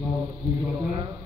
So we got that.